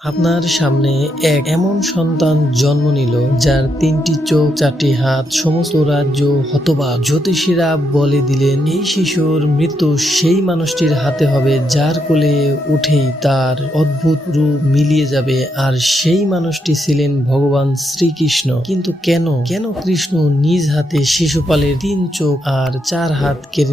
আপনার সামনে এক এমন সন্তান জন্ম নিল, যার তিনটি চোখ, চারটি হাত, সমস্ত রাজ্য হতবাক। জ্যোতিষীরা বলে দিলেন, এই শিশুর মৃত্যু সেই মানুষটির হাতে হবে, যার কোলে উঠেই তার অদ্ভুত রূপ মিলিয়ে যাবে, আর সেই মানুষটি ছিলেন ভগবান শ্রীকৃষ্ণ। কিন্তু কেন? কেন কৃষ্ণ নিজ হাতে শিশুপালের তিন চোখ আর চার হাত কেড়ে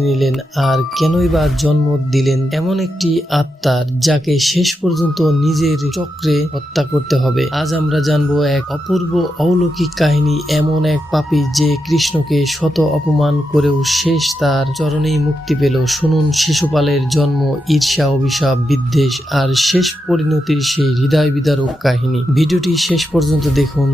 নিলেন? আর কেনই বা জন্ম দিলেন এমন একটি আত্মার, যাকে শেষ পর্যন্ত নিজের চক্রে হত্যা করতে হবে। আজ আমরা জানব এক অপূর্ব অলৌকিক কাহিনী, এমন এক পাপী যে কৃষ্ণকে শত অপমান করেও শেষ তার চরণেই মুক্তি পেল। শুনুন, শিশুপালের জন্ম, ঈর্ষা, অভিশাপ, বিদ্বেষ, আর শেষ পরিণতির সেই হৃদয় বিদারক কাহিনী। ভিডিওটি শেষ পর্যন্ত দেখুন,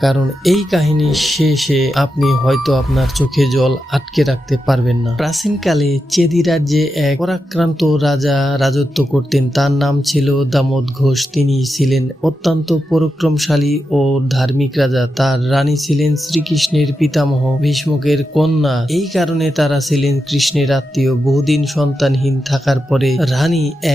কারণ এই কাহিনী শেষে আপনি হয়তো আপনার চোখে জল আটকে রাখতে পারবেন না। প্রাচীনকালে চেদি রাজ্যে এক পরাক্রান্ত রাজা রাজত্ব করতেন। তার নাম ছিল দামোদ ঘোষ। তিনি ছিলেন অত্যন্ত পরাক্রমশালী ও ধার্মিক রাজা। তার রানী ছিলেন শ্রীকৃষ্ণের পিতামহ ভীষ্মকের কন্যা। এই কারণে তারা ছিলেন কৃষ্ণের আত্মীয়। বহুদিন সন্তানহীন থাকার পরে রানী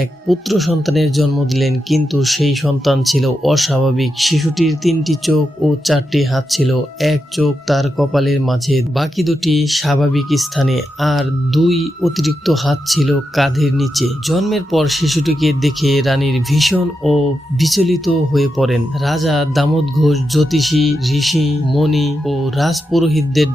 এক পুত্র সন্তানের জন্ম দিলেন, কিন্তু সেই সন্তান ছিল অস্বাভাবিক। শিশুটির তিনটি চোখ ও চারটি হাত ছিল। এক চোখ তার কপালের মাঝে, বাকি দুটি স্বাভাবিক স্থানে, আর দুই অতিরিক্ত হাত ছিল কাঁধের নিচে। জন্মের পর শিশুটিকে দেখে রানীর ভীষণ ও বিচলিত হয়ে পড়েন। রাজা দামোদ ঘোষ, জ্যোতিষী, ঋষি, মণি ও রাজপুরোহিতদের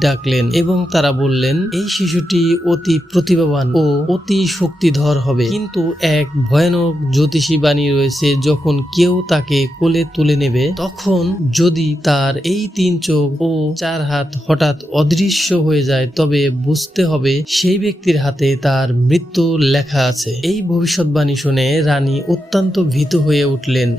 ডাকলেন এবং তারা বললেন, এই শিশুটি অতি প্রতিভাবান ও অতি শক্তিধর হবে। কিন্তু এক ভয়ানক জ্যোতিষী বাণী রয়েছে, যখন কেউ তাকে কোলে তুলে নেবে, তখন যদি তার এই তিন চোখ ও চার হাত হঠাৎ অদৃশ্য হয়ে যায়, তবে বুঝতে হবে সেই ব্যক্তির হাতে তার মৃত্যু লেখা আছে। এই ভবিষ্যৎবাণী শুনে রানী অত্যন্ত ভীত হয়ে উঠলেন।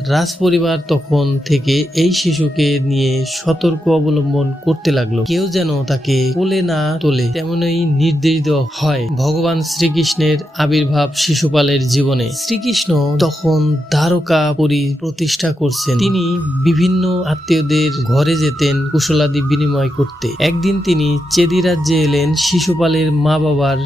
রাজপরিবার তখন থেকে এই শিশুকে নিয়ে সতর্ক অবলম্বন করতে লাগল। কেউ যেন তাকে কোলে না তোলে তেমনই নির্দেশ দেওয়া হয় ভগবান শ্রীকৃষ্ণের আবির্ভাব শিশুপালের জীবনে। শ্রীকৃষ্ণ তখন দ্বারকাপুরী প্রতিষ্ঠা করছেন। তিনি বিভিন্ন আত্মীয়দের ঘরে যেতেন কুশলাদি বিনিময় করতে। একদিন তিনি চেদি রাজ্যে এলেন শিশুপালের মা বাবার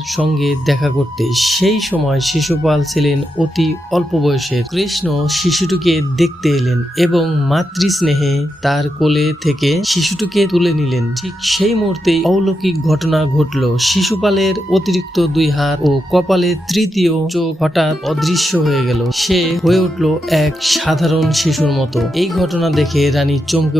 সঙ্গে দেখা করতে। সেই সময় শিশুপাল ছিলেন অতি অল্প বয়সের। কৃষ্ণ শিশুটিকে দেখতে এলেন এবং মাতৃস্নেহে তার কোলে থেকে শিশুটিকে তুলে নিলেন। ঠিক সেই মুহূর্তেই অলৌকিক ঘটনা ঘটল। শিশুপালের অতিরিক্ত দুই হাত ও কপালে তৃতীয় চোখ হঠাৎ অদৃশ্য হয়ে গেল। সে হয়ে উঠল এক সাধারণ শিশুর মতো। এই ঘটনা দেখে রানী চমকে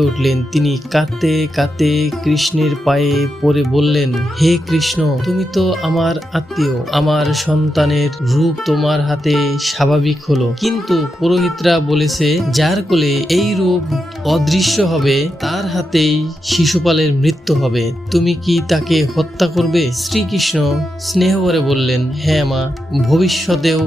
উঠলেন। তিনি কাঁদতে কাঁদতে কৃষ্ণের পায়ে পড়ে বললেন, হে কৃষ্ণ, তুমি তো আমার আত্মীয়। আমার সন্তানের রূপ তোমার হাতে স্বাভাবিক হলো। কিন্তু পুরোহিতরা বলেছে যার কোলে এই রূপ অদৃশ্য হবে, তার হাতেই শিশুপালের মৃত্যু হবে। তুমি কি তাকে হত্যা করবে? শ্রীকৃষ্ণ স্নেহ করে বললেন হ্যাঁ মা, ভবিষ্যতেও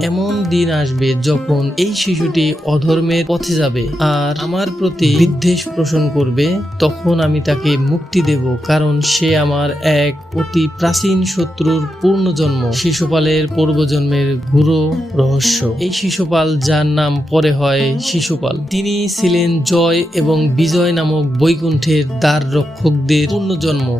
এমন দিন আসবে যখন এই শিশুটি অধর্মের পথে যাবে আর আমার প্রতি বিদ্বেষ পোষণ করবে। তখন আমি তাকে মুক্তি দেব, কারণ সে আমার এক অতি প্রাচীন শত্রুর পূর্ণ জন্ম। শিশুপালের পূর্বজন্মের গুরু রহস্য। এই শিশুপাল যার নাম পরে হয় শিশুপাল। তিনি ছিলেন জয় এবং বিজয় নামক বৈকুণ্ঠের দ্বার রক্ষকদের পূর্ণজন্ম।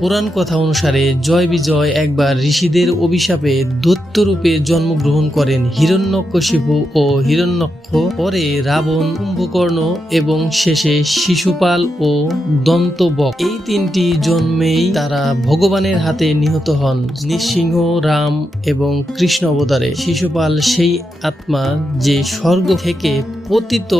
পুরাণ কথা অনুসারে জয় বিজয় একবার ঋষিদের অভিশাপে দৈত্য রূপে জন্মগ্রহণ করেন হিরণ্যকশিপু ও হিরণ্যক্ষ। পরে রাবণ, কুম্ভকর্ণ এবং শেষে শিশুপাল ও দন্তবক। এই তিনটি জন্মেই তারা ভগবানের হাতে নিহত হন। নৃসিংহ, রাম এবং কৃষ্ণ অবতারে। শিশুপাল সেই আত্মা যে স্বর্গ থেকে পতিত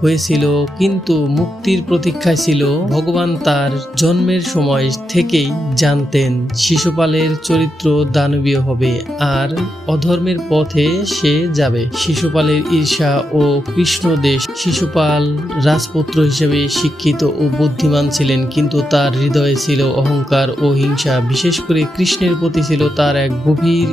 হয়েছিল, কিন্তু মুক্তির প্রতীক্ষায় ছিল ভগবান তার জন্মের সময় থেকেই জানতেন শিশুপালের চরিত্র দানবীয় হবে আর অধর্মের পথে সে যাবে। শিশুপালের ঈর্ষা ও কৃষ্ণ দেশ শিশুপাল, রাজপুত্র হিসেবে শিক্ষিত ও বুদ্ধিমান ছিলেন, কিন্তু তার হৃদয়ে ছিল অহংকার ও হিংসা। বিশেষ করে কৃষ্ণের প্রতি ছিল তার এক গভীর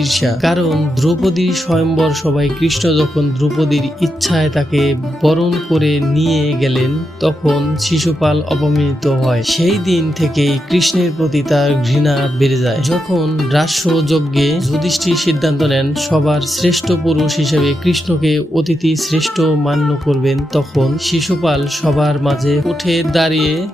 ঈর্ষা। কারণ দ্রৌপদীর স্বয়ম্বর সবাই কৃষ্ণ যখন দ্রৌপদীর ইচ্ছায় তাকে বরণ করে নিয়ে গেলেন, তখন শিশুপাল অপমানিত হয়। সেই দিন থেকেই কৃষ্ণের প্রতি তার ঘৃণা বেড়ে যায়। যখন রাষ্ট্র যজ্ঞে যুধিষ্ঠির সিদ্ধান্ত নেন, সবার শ্রেষ্ঠ পুরুষ হিসেবে কৃষ্ণকে অতিথি শ্রেষ্ঠ মান্য করবেন, তখন শিশুপাল সবার মাঝে উঠে দাঁড়িয়ে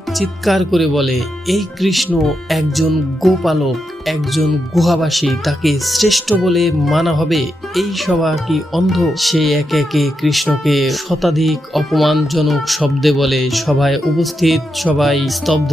চিৎকার করে বলে, এই কৃষ্ণ একজন গোপালক, একজন গুহাবাসী, তাকে শ্রেষ্ঠ বলে মানা হবে? এই সভা কি অন্ধ? সে একে একে কৃষ্ণকে শতাধিক অপমানজনক শব্দে বলে সভায় উপস্থিত সবাই স্তব্ধ।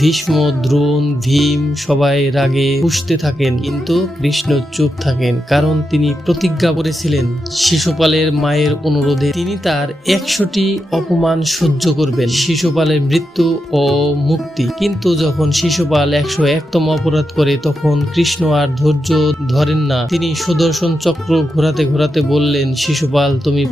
ভীষ্ম, দ্রোণ, ভীম সবাই রাগে পুষতে থাকেন, কিন্তু কৃষ্ণ চুপ থাকেন, কারণ তিনি প্রতিজ্ঞা করেছিলেন, শিশুপালের মায়ের অনুরোধে তিনি তার একশোটি অপমান সহ্য করবেন, শিশুপালের মৃত্যু ও মুক্তি। কিন্তু যখন শিশুপাল একশো একতম অপরাধ করে, তখন কৃষ্ণ আর ধৈর্য ধরেন না। তিনি সুদর্শন চক্র ঘোরাতে ঘোরাতে বললেন, শিশুপাল, তুমি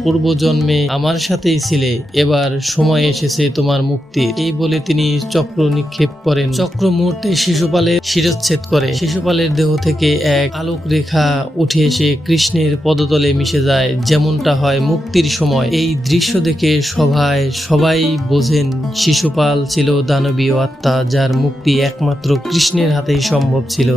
পূর্বজন্মে আমার সাথেই ছিলে। এবার সময় এসেছে তোমার মুক্তি এই বলে তিনি চক্র নিক্ষেপ করেন। চক্র মুহূর্তে শিশুপালের শিরচ্ছেদ করে। শিশুপালের দেহ থেকে এক আলোক রেখা উঠে এসে কৃষ্ণের পদতলে মিশে যায়, যেমনটা হয় মুক্তির সময়। এই দৃশ্য দেখে সভায় সবাই বোঝেন শিশুপাল ছিল দানবীয় আত্মা, যার মুক্তি একমাত্র কৃষ্ণের হাতেই সম্ভব ছিল।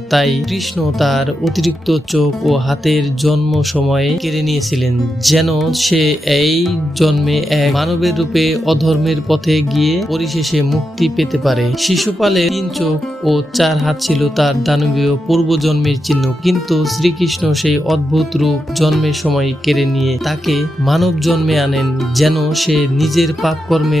তাই কৃষ্ণ তার অতিরিক্ত চোখ ও হাতের জন্ম সময়ে কেড়ে নিয়েছিলেন, যেন সে এই জন্মে এক মানবের রূপে অধর্মের পথে গিয়ে পরিশেষে মুক্তি পেতে পারে। শিশুপালের তিন চোখ ও চার হাত ছিল তার দানবীয় পূর্বজন্মের চিহ্ন, কিন্তু শ্রীকৃষ্ণ সেই অদ্ভুত রূপ জন্মের সময় কেড়ে নিয়ে তাকে মানব জন্মে আনেন, যেন সে নিজের পাপ কর্মে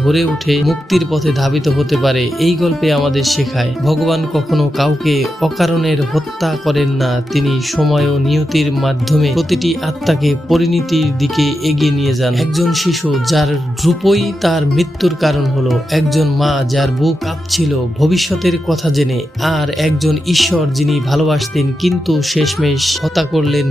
ভরে উঠে মুক্তির পথে ধাবিত হতে পারে। এই গল্পে আমাদের শেখায়, ভগবান কখনো কাউকে অকারণের হত্যা করেন না, তিনি সময় ও নিয়তির মাধ্যমে প্রতিটি আত্মাকে পরিণতির দিকে এগিয়ে নিয়ে যান। একজন শিশু যার রূপই তার মৃত্যুর কারণ হলো, একজন মা যার বুক কাঁপছিল ভবিষ্যতের কথা জেনে, আর একজন ঈশ্বর যিনি ভালোবাসতেন কিন্তু শেষমেশ হত্যা করলেন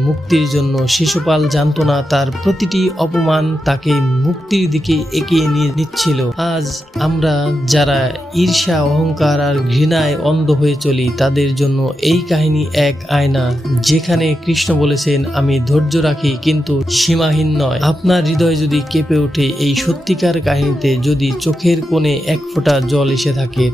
মুক্তির জন্য। শিশুপাল জানতো না তার প্রতিটি অপমান তাকে মুক্তির দিকে এগিয়ে নিয়ে নিচ্ছিল। আজ আমরা যারা ঈর্ষা, অহংকার আর ঘৃণায় অন্ধ হয়ে চলি, তাদের জন্য এই কাহিনী এক আয়না, যেখানে কৃষ্ণ বলেছেন, আমি ধৈর্য রাখি, কিন্তু সীমাহীন নয়। আপনার হৃদয় যদি কেঁপে ওঠে এই সত্যিকার কাহিনীতে যদি চোখের কোণে এক ফোঁটা জল এসে থাকে,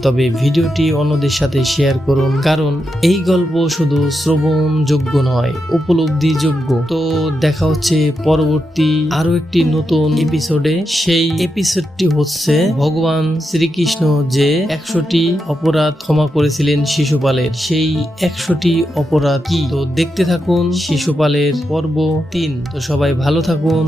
তবে ভিডিওটি অন্যদের সাথে শেয়ার করুন। কারণ এই গল্প শুধু শ্রবণযোগ্য নয়, উপলব্ধিযোগ্য। তো দেখা হচ্ছে পরবর্তী আরও একটি নতুন এপিসোডে। সেই এপিসোডটি হচ্ছে ভগবান শ্রীকৃষ্ণ যে একশোটি অপরাধ ক্ষমা করেছিলেন শিশুপালের। সেই একশোটি অপরাধ কি? তো দেখতে থাকুন শিশুপালের পর্ব তিন। তো সবাই ভালো থাকুন,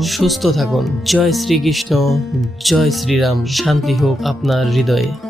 সুস্থ থাকুন। জয় শ্রীকৃষ্ণ জয় শ্রীরাম শান্তি হোক আপনার হৃদয়ে।